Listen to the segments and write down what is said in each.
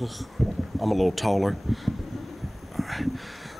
I'm a little taller.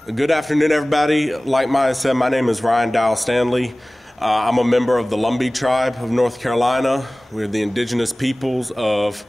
Good afternoon, everybody. Like Maya said, my name is Ryan Dial Stanley. Uh, I'm a member of the Lumbee tribe of North Carolina. We're the indigenous peoples of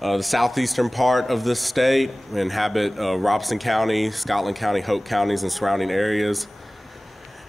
uh, the southeastern part of this state. We inhabit uh, Robeson County, Scotland County, Hoke counties, and surrounding areas.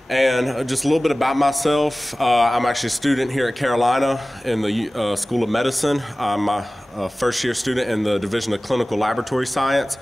And just a little bit about myself. Uh, I'm actually a student here at Carolina in the uh, School of Medicine. I'm a, a first year student in the Division of Clinical Laboratory Science.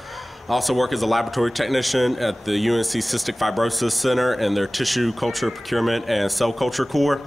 I also work as a laboratory technician at the UNC Cystic Fibrosis Center and their tissue culture procurement and cell culture core.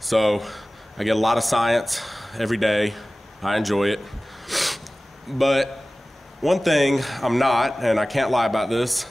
So I get a lot of science every day. I enjoy it. But one thing I'm not, and I can't lie about this,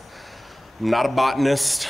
I'm not a botanist.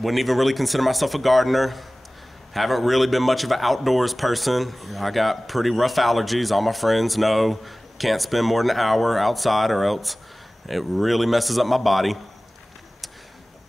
Wouldn't even really consider myself a gardener. Haven't really been much of an outdoors person. I got pretty rough allergies. All my friends know can't spend more than an hour outside or else it really messes up my body.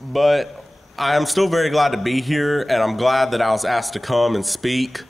But I am still very glad to be here and I'm glad that I was asked to come and speak.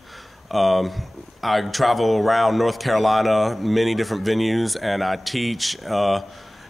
Um, I travel around North Carolina, many different venues, and I teach uh,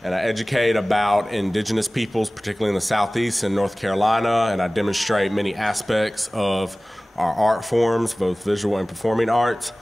and I educate about indigenous peoples, particularly in the Southeast and North Carolina, and I demonstrate many aspects of our art forms, both visual and performing arts.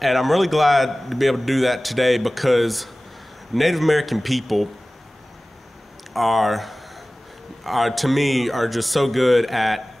And I'm really glad to be able to do that today because Native American people are, are to me, are just so good at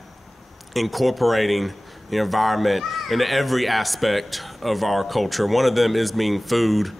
incorporating the environment into every aspect of our culture. One of them is being food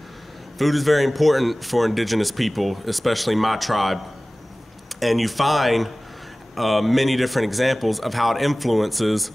Food is very important for indigenous people, especially my tribe. And you find uh, many different examples of how it influences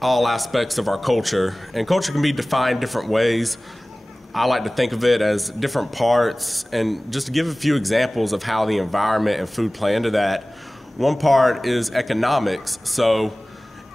all aspects of our culture. And culture can be defined different ways. I like to think of it as different parts. And just to give a few examples of how the environment and food play into that, one part is economics. So,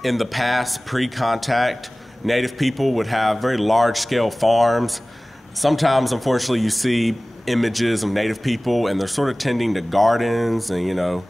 in the past, pre contact, Native people would have very large scale farms sometimes, unfortunately, you see images of native people and they're sort of tending to gardens and, you know,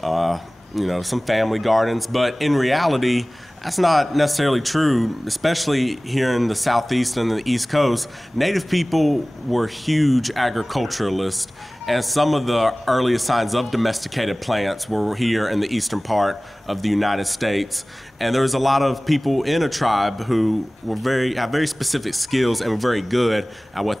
uh, you know, some family gardens. But in reality, that's not necessarily true, especially here in the southeast and the east coast. Native people were huge agriculturalists, and some of the earliest signs of domesticated plants were here in the eastern part of the United States. And there was a lot of people in a tribe who were very have very specific skills and were very good at what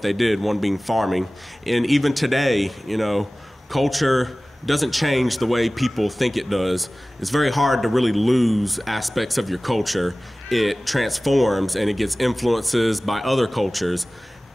they did. One being farming, and even today, you know, culture doesn't change the way people think it does. It's very hard to really lose aspects of your culture. It transforms and it gets influences by other cultures,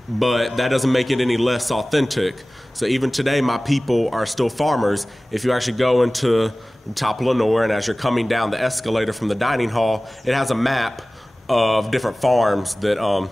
but that doesn't make it any less authentic. So even today, my people are still farmers. If you actually go into top of Lenoir and as you're coming down the escalator from the dining hall, it has a map of different farms that um,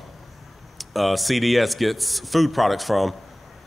uh, CDS gets food products from.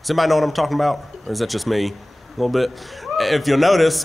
Does anybody know what I'm talking about? Or is that just me? A little bit. If you'll notice,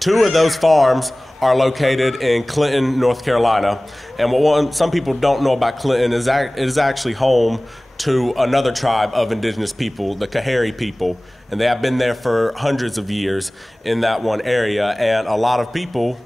two of those farms are located in Clinton, North Carolina. And what one, some people don't know about Clinton is it is actually home to another tribe of indigenous people, the Coharie people. And they have been there for hundreds of years in that one area. And a lot of people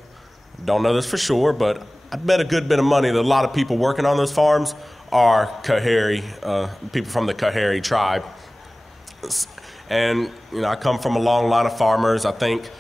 don't know this for sure, but I bet a good bit of money that a lot of people working on those farms are Coharie, uh, people from the Coharie tribe. And you know, I come from a long line of farmers. I think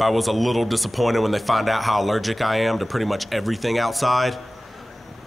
I was a little disappointed when they find out how allergic I am to pretty much everything outside.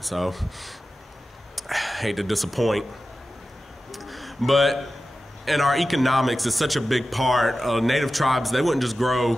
So, I hate to disappoint. But in our economics, it's such a big part. Uh, native tribes, they wouldn't just grow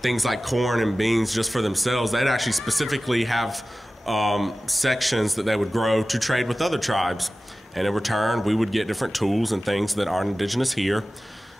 things like corn and beans just for themselves. They'd actually specifically have um, sections that they would grow to trade with other tribes. And in return, we would get different tools and things that aren't indigenous here.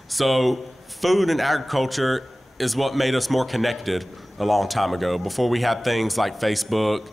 So, food and agriculture is what made us more connected a long time ago. Before we had things like Facebook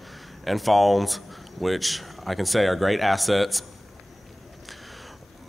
and phones, which I can say are great assets.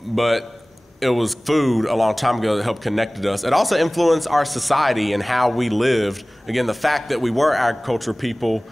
But it was food a long time ago that helped connected us. It also influenced our society and how we lived. Again, the fact that we were agriculture people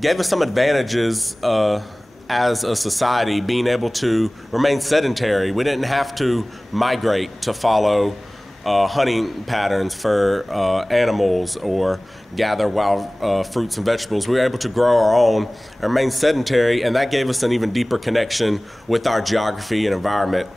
gave us some advantages uh, as a society being able to remain sedentary. We didn't have to migrate to follow uh, hunting patterns for uh, animals or gather wild uh, fruits and vegetables. We were able to grow our own, and remain sedentary, and that gave us an even deeper connection with our geography and environment.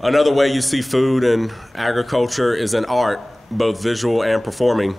Another way you see food and agriculture is in art, both visual and performing.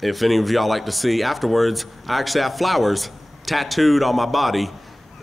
If any of y'all like to see afterwards, I actually have flowers tattooed on my body,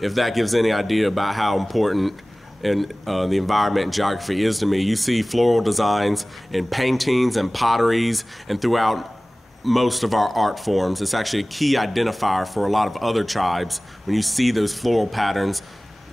if that gives any idea about how important and uh, the environment and geography is to me. You see floral designs in paintings and potteries and throughout most of our art forms. It's actually a key identifier for a lot of other tribes. When you see those floral patterns,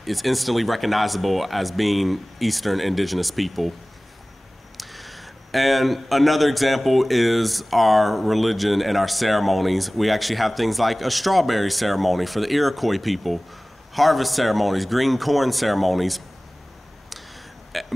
it's instantly recognizable as being Eastern indigenous people. And another example is our religion and our ceremonies. We actually have things like a strawberry ceremony for the Iroquois people, harvest ceremonies, green corn ceremonies,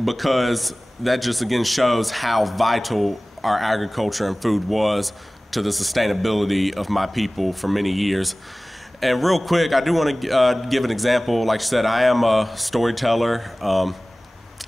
because that just again shows how vital our agriculture and food was to the sustainability of my people for many years. And real quick, I do want to uh, give an example. Like I said, I am a storyteller. Um,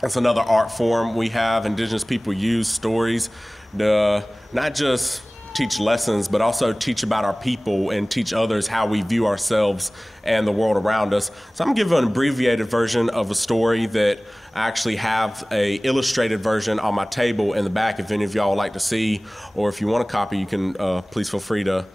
it's another art form we have. Indigenous people use stories to not just teach lessons, but also teach about our people and teach others how we view ourselves and the world around us. So I'm giving an abbreviated version of a story that I actually have a illustrated version on my table in the back if any of y'all would like to see, or if you want a copy, you can uh, please feel free to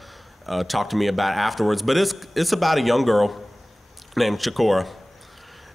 uh, talk to me about afterwards. But it's, it's about a young girl named Chikora.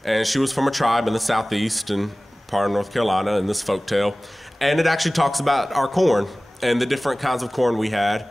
And she was from a tribe in the southeast and part of North Carolina in this folk tale. And it actually talks about our corn and the different kinds of corn we had.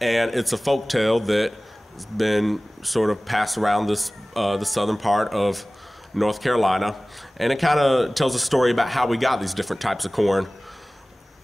And it's a folk tale that has been sort of passed around this uh, the southern part of North Carolina, and it kind of tells a story about how we got these different types of corn.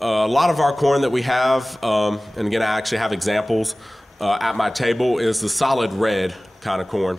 Uh, a lot of our corn that we have, um, and again, I actually have examples uh, at my table, is the solid red kind of corn.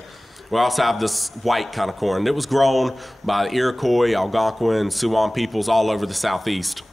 We also have this white kind of corn. It was grown by the Iroquois, Algonquin, Siouan peoples all over the southeast.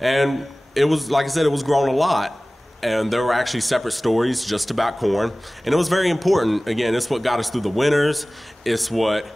And it was, like I said, it was grown a lot. And there were actually separate stories just about corn. And it was very important. Again, it's what got us through the winters. It's what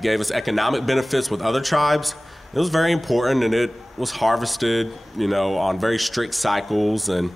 gave us economic benefits with other tribes. It was very important and it was harvested, you know, on very strict cycles and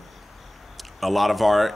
a lot of our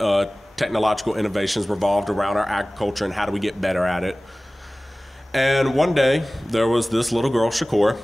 uh, technological innovations revolved around our agriculture and how do we get better at it. And one day there was this little girl, Shakur,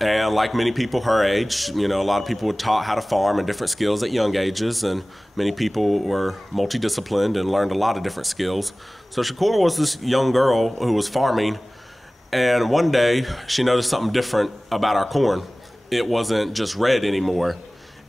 and like many people her age, you know, a lot of people were taught how to farm and different skills at young ages, and many people were multidisciplined and learned a lot of different skills. So Shakur was this young girl who was farming, and one day she noticed something different about our corn. It wasn't just red anymore.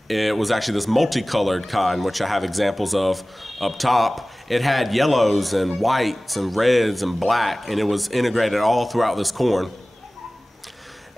It was actually this multicolored kind, which I have examples of up top. It had yellows and whites and reds and black, and it was integrated all throughout this corn.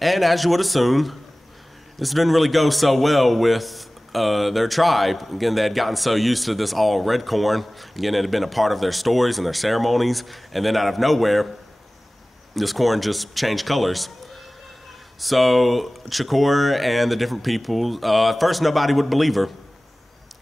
And as you would assume, this didn't really go so well with uh, their tribe. Again, they had gotten so used to this all red corn. Again, it had been a part of their stories and their ceremonies. And then out of nowhere, this corn just changed colors. So Chakor and the different people, uh, at first nobody would believe her.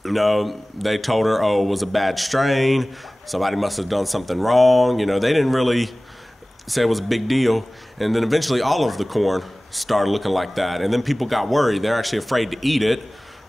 You know, they told her, oh, it was a bad strain. Somebody must have done something wrong. You know, they didn't really say it was a big deal. And then eventually all of the corn started looking like that. And then people got worried. They're actually afraid to eat it,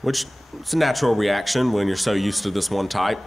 which is a natural reaction when you're so used to this one type.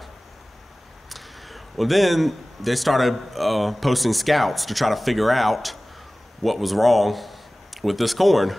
Well, then they started uh, posting scouts to try to figure out what was wrong with this corn.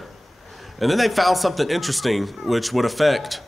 And then they found something interesting which would affect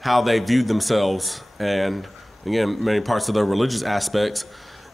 how they viewed themselves and, again, many parts of their religious aspects.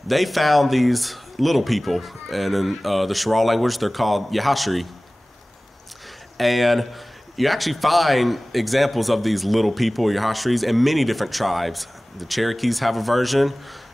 They found these little people, and in uh, the Cheraw language, they're called Yahashri. And you actually find examples of these little people, Yahashris, in many different tribes. The Cherokees have a version,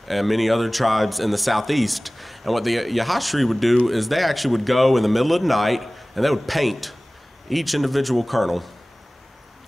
and many other tribes in the southeast. And what the Yahashri would do is they actually would go in the middle of the night and they would paint each individual kernel.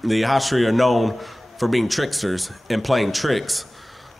The Yahashri are known for being tricksters and playing tricks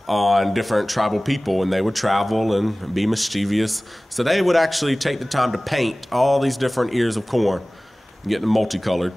on different tribal people and they would travel and be mischievous. So they would actually take the time to paint all these different ears of corn get them multicolored.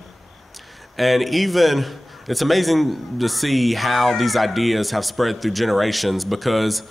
And even it's amazing to see how these ideas have spread through generations because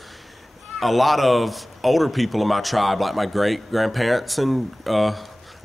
a lot of older people in my tribe, like my great grandparents and uh,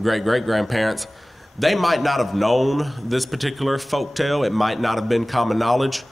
great great grandparents, they might not have known this particular folk tale. It might not have been common knowledge,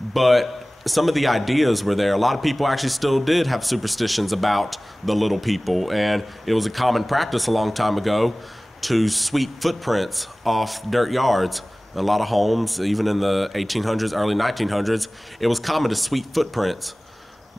but some of the ideas were there. A lot of people actually still did have superstitions about the little people, and it was a common practice a long time ago to sweep footprints off dirt yards. A lot of homes, even in the 1800s, early 1900s, it was common to sweep footprints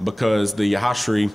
because the Yahashri,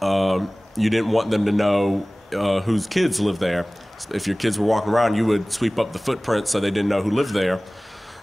um, you didn't want them to know uh, whose kids lived there. If your kids were walking around, you would sweep up the footprints so they didn't know who lived there.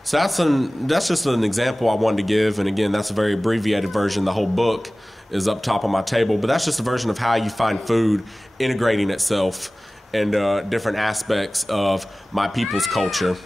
So that's an that's just an example I wanted to give, and again, that's a very abbreviated version. The whole book is up top on my table, but that's just a version of how you find food integrating itself and uh, different aspects of my people's culture.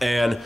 And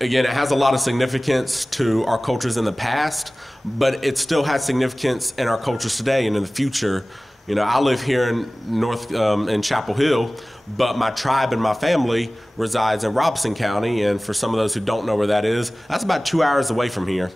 again, it has a lot of significance to our cultures in the past, but it still has significance in our cultures today and in the future. You know, I live here in North um, in Chapel Hill, but my tribe and my family resides in Robeson County, and for some of those who don't know where that is, that's about two hours away from here,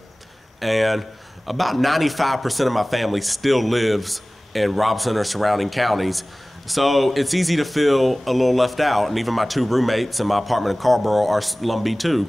and about 95% of my family still lives in Robeson or surrounding counties. So it's easy to feel a little left out, and even my two roommates in my apartment in Carrboro are Lumbee too.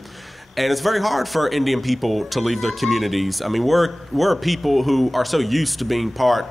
And it's very hard for Indian people to leave their communities. I mean, we're, we're people who are so used to being part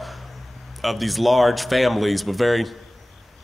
of these large families with very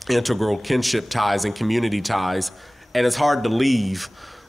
integral kinship ties and community ties, and it's hard to leave.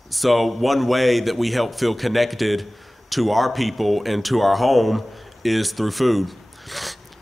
So, one way that we help feel connected to our people and to our home is through food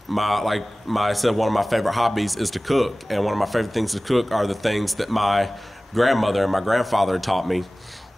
my like my I said one of my favorite hobbies is to cook, and one of my favorite things to cook are the things that my grandmother and my grandfather taught me,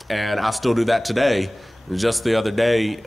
and I still do that today. Just the other day,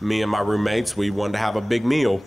me and my roommates we wanted to have a big meal,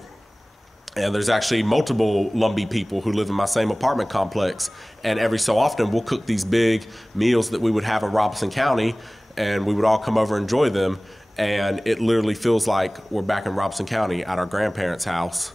and there's actually multiple Lumbee people who live in my same apartment complex, and every so often we'll cook these big meals that we would have in Robeson County, and we would all come over and enjoy them. And it literally feels like we're back in Robeson County at our grandparents' house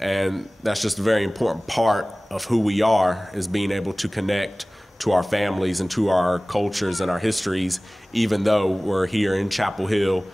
and that's just a very important part of who we are is being able to connect to our families and to our cultures and our histories even though we're here in chapel hill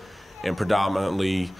and predominantly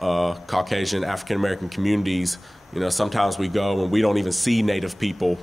uh, caucasian african american communities you know sometimes we go and we don't even see native people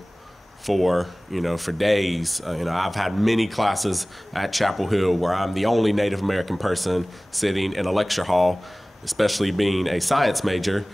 for you know for days uh, you know i've had many classes at chapel hill where i'm the only native american person sitting in a lecture hall especially being a science major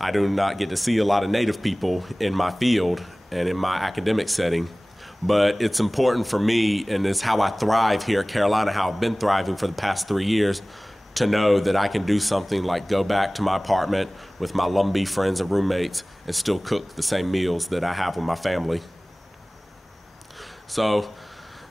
I do not get to see a lot of Native people in my field and in my academic setting. But it's important for me, and it's how I thrive here at Carolina, how I've been thriving for the past three years, to know that I can do something like go back to my apartment with my Lumbee friends and roommates and still cook the same meals that I have with my family. So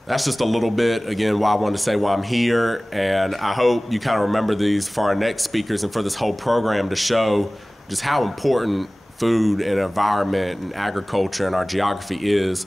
that's just a little bit, again, why I want to say why I'm here. And I hope you kind of remember these for our next speakers and for this whole program to show just how important food and environment and agriculture and our geography is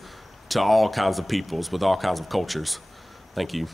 to all kinds of peoples with all kinds of cultures. Thank you.